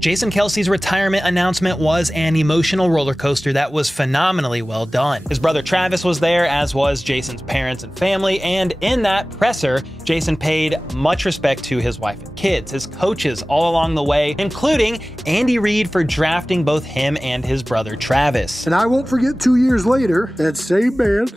Jason Kelce's retirement announcement was an emotional roller coaster that was phenomenally well done. His brother Travis was there, as was Jason's parents and family, and in that presser, Jason paid much respect to his wife and kids, his coaches all along the way, including Andy Reid for drafting both him and his brother Travis. And I won't forget two years later, that same man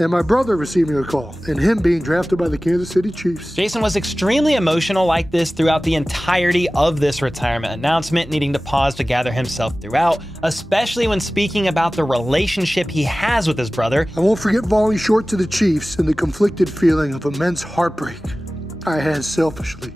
and my brother receiving a call and him being drafted by the Kansas City Chiefs. Jason was extremely emotional like this throughout the entirety of this retirement announcement, needing to pause to gather himself throughout, especially when speaking about the relationship he has with his brother. I won't forget falling short to the Chiefs and the conflicted feeling of immense heartbreak I had selfishly.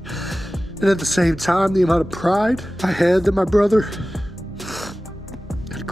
And at the same time, the amount of pride I had that my brother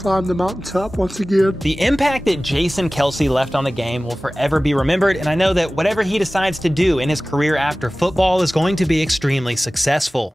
climb the mountaintop once again. The impact that Jason Kelce left on the game will forever be remembered, and I know that whatever he decides to do in his career after football is going to be extremely successful.